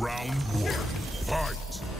Round one. Fight!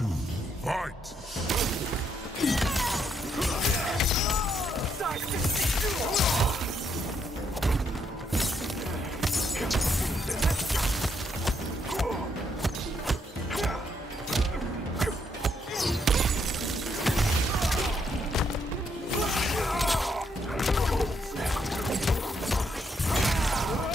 Round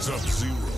Sub-Zero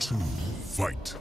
Two. Fight.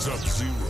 Sub-Zero.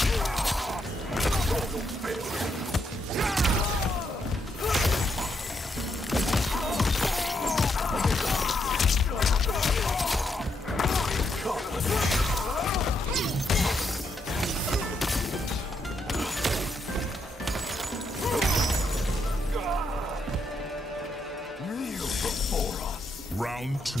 Two,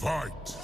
fight.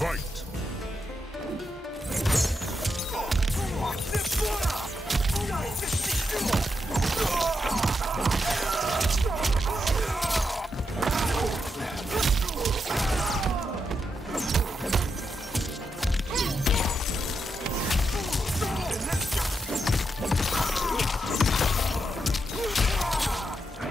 Fight.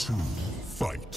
Two, fight.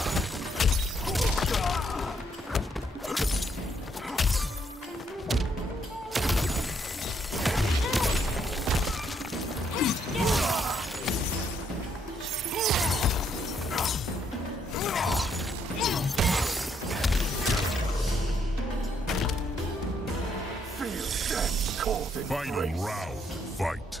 Final round. Fight.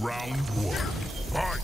Round one. Fight!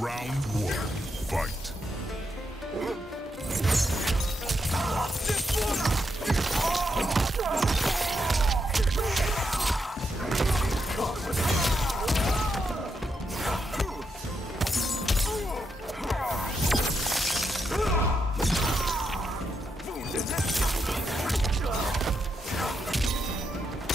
Round one.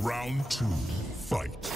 Round two. Fight.